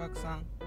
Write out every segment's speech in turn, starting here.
Buck.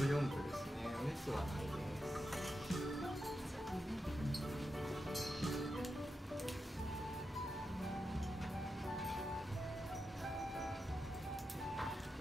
8度4分ですね。お熱はないです。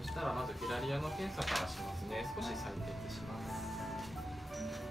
そしたらまずフィラリアの検査からしますね。少し咲いていってします。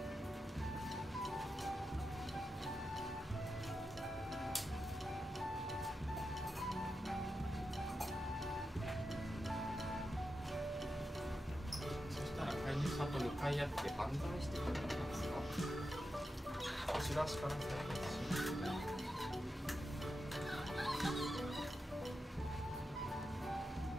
tirar as caras.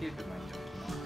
テープ巻いておきます。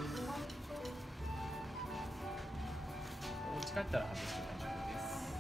お家帰ったら外して大丈夫です。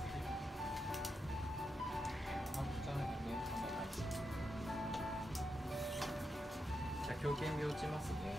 じゃあ狂犬病落ちますね。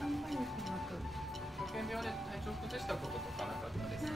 あんまりなく狂犬病で体調崩したこととかなかったですか？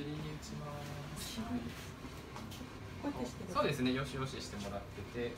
尻に打ちます。そうですね、よしよししてもらってて。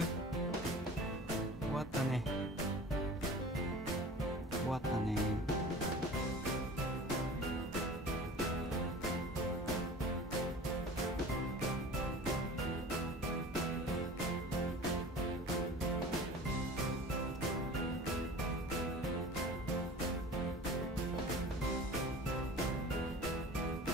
く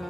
疲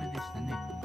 れでしたね。